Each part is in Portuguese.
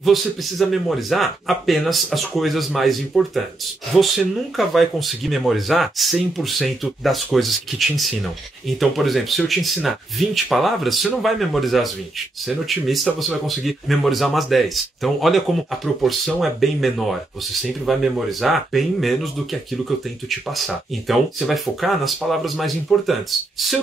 você precisa memorizar apenas as coisas mais importantes. Você nunca vai conseguir memorizar 100% das coisas que te ensinam. Então, por exemplo, se eu te ensinar 20 palavras, você não vai memorizar as 20. Sendo otimista, você vai conseguir memorizar umas 10. Então, olha como a proporção é bem menor. Você sempre vai memorizar bem menos do que aquilo que eu tento te passar. Então, você vai focar nas palavras mais importantes. Se eu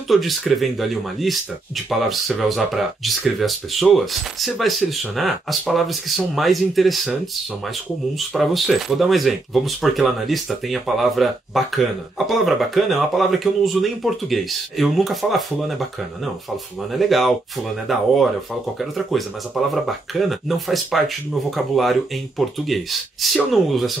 estou descrevendo ali uma lista de palavras que você vai usar para descrever as pessoas, você vai selecionar as palavras que são mais interessantes, são mais comuns para você. Vou dar um exemplo. Vamos supor que lá na lista tem a palavra bacana. A palavra bacana é uma palavra que eu não uso nem em português. Eu nunca falo, ah, fulano é bacana. Não, eu falo fulano é legal, fulano é da hora, eu falo qualquer outra coisa. Mas a palavra bacana não faz parte do meu vocabulário em português. Se eu não uso essa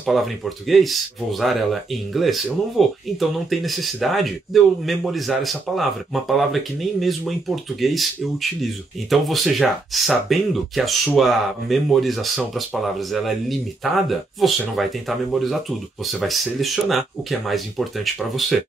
palavra em português, vou usar ela em inglês, eu não vou. Então não tem necessidade de eu memorizar essa palavra. Uma palavra que nem mesmo em português eu utilizo. Então você já sabendo que a sua memorização para as palavras ela é limitada, você não vai tentar memorizar tudo. Você vai selecionar o que é mais importante para você.